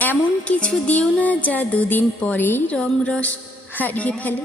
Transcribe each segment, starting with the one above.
এমন কিছু দিও না যা দুদিন পরেই রং রস হারিয়ে ফেলে।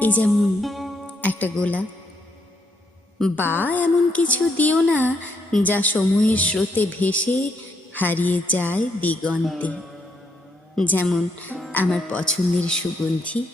এই যেমন একটা গোলা। বা এমন কিছু দিও না যা সময়ের স্রোতে ভেসে হারিয়ে যায় দিগন্তে। যেমন আমার পছন্দের সুগন্ধি।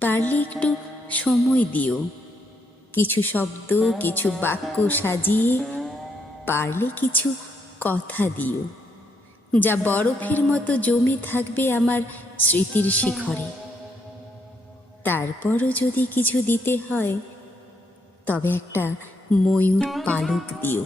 পারলে একটু সময় দিও। কিছু শব্দ, কিছু বাক্য সাজিয়ে পারলে কিছু কথা দিও। যা বরফের মতো জমে থাকবে আমার স্মৃতির শিখরে। তারপরও যদি কিছু দিতে হয়, তবে একটা ময়ূর পালক দিও,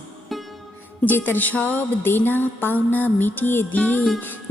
যে তার সব দেনা পাওনা মিটিয়ে দিয়ে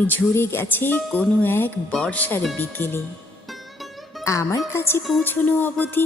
ঝরে গেছে কোনো এক বর্ষার বিকেলে। আমার কাছে পৌঁছনো অবধি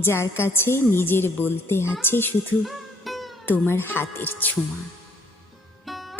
যার কাছে নিজের বলতে আছে শুধু তোমার হাতের ছোঁয়া।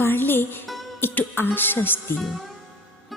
পারলে একটু আশ্বাস দিও।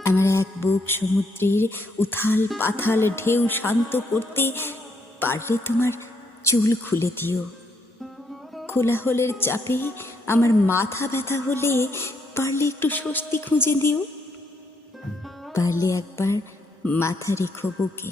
আমার এক বুক সমুদ্রের উথাল পাথাল ঢেউ শান্ত করতে পারলে তোমার চুল খুলে দিও। কোলাহলের চাপে আমার মাথা ব্যথা হলে পারলে একটু স্বস্তি খুঁজে দিও। পারলে একবার মাথা রেখো বুকে।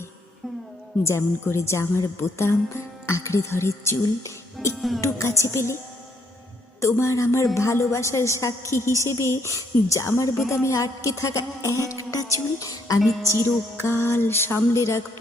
যেমন করে জামার বোতাম আঁকড়ে ধরে চুল একটু কাছে পেলে তোমার আমার ভালোবাসার সাক্ষী হিসেবে জামার বোতামে আটকে থাকা একটা চুল আমি চিরকাল সামলে রাখব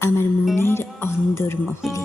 আমার মনের অন্দর মহলে